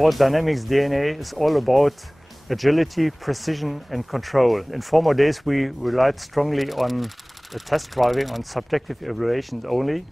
Ford Dynamics DNA is all about agility, precision and control. In former days we relied strongly on test driving, on subjective evaluations only.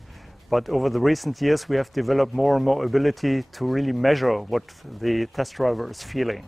But over the recent years we have developed more and more ability to really measure what the test driver is feeling.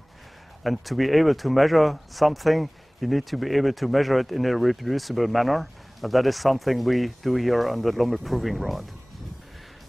And to be able to measure something, you need to be able to measure it in a reproducible manner. And that is something we do here on the Lommel Proving Ground.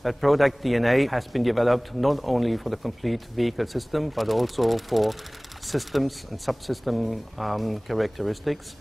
That product DNA has been developed not only for the complete vehicle system, but also for systems and subsystem um, characteristics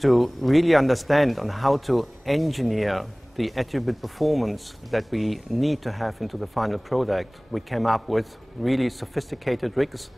to really understand on how to engineer the attribute performance that we need to have into the final product. We came up with really sophisticated rigs,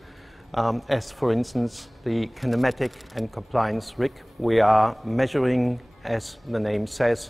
um, as for instance the kinematic and compliance rig. We are measuring, as the name says,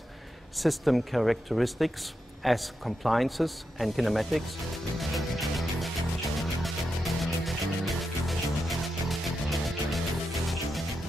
system characteristics as compliances and kinematics.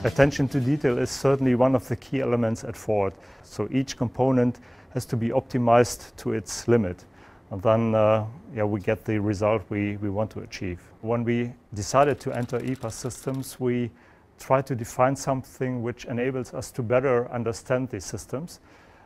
Attention to detail is certainly one of the key elements at Ford. So each component has to be optimized to its limit. And then uh, yeah, we get the result we, we want to achieve. When we decided to enter EPAS systems, we tried to define something which enables us to better understand these systems.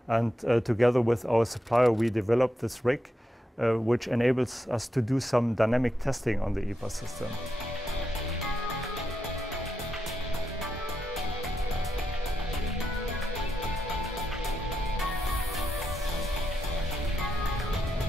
And uh, together with our supplier, we developed this rig, uh, which enables us to do some dynamic testing on the EPAS system.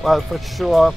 Well, for sure,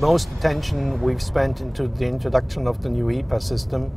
most attention we've spent into the introduction of the new EPAS system.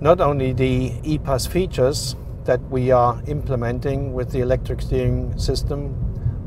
Not only the EPAS features that we are implementing with the electric steering system,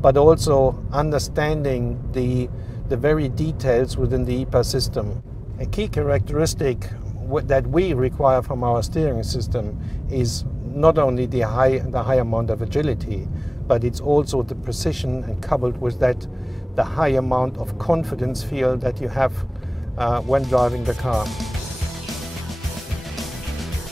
but also understanding the, the very details within the EPAS system. A key characteristic that we require from our steering system is not only the high, the high amount of agility, but it's also the precision and coupled with that the high amount of confidence feel that you have uh, when driving the car.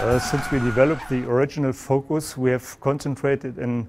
Uh, since we developed the original focus, we have concentrated in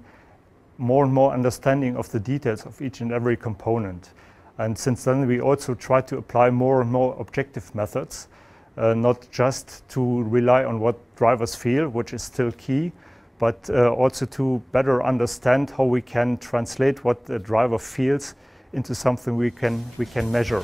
more and more understanding of the details of each and every component. And since then, we also try to apply more and more objective methods uh, not just to rely on what drivers feel, which is still key, but uh, also to better understand how we can translate what the driver feels into something we can, we can measure.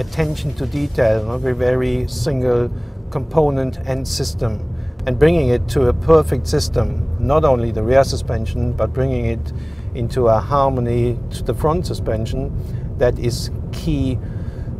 Attention to detail, every very single component and system, and bringing it to a perfect system, not only the rear suspension, but bringing it into a harmony to the front suspension that is key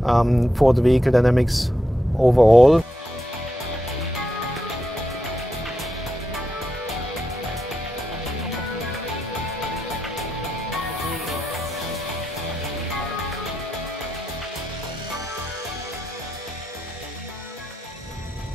um, for the vehicle dynamics overall.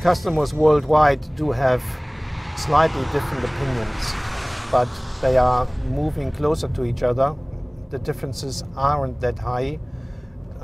Customers worldwide do have slightly different opinions, but they are moving closer to each other. The differences aren't that high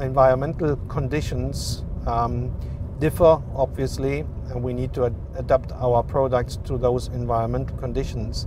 environmental conditions um, differ, obviously, and we need to ad adapt our products to those environmental conditions.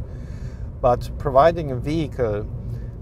But providing a vehicle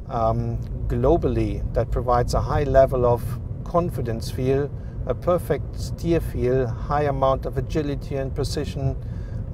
um, globally that provides a high level of confidence feel, a perfect steer feel, high amount of agility and precision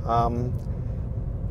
um,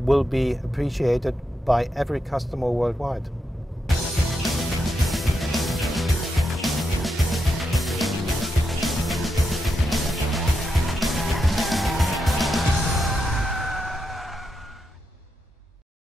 will be appreciated by every customer worldwide.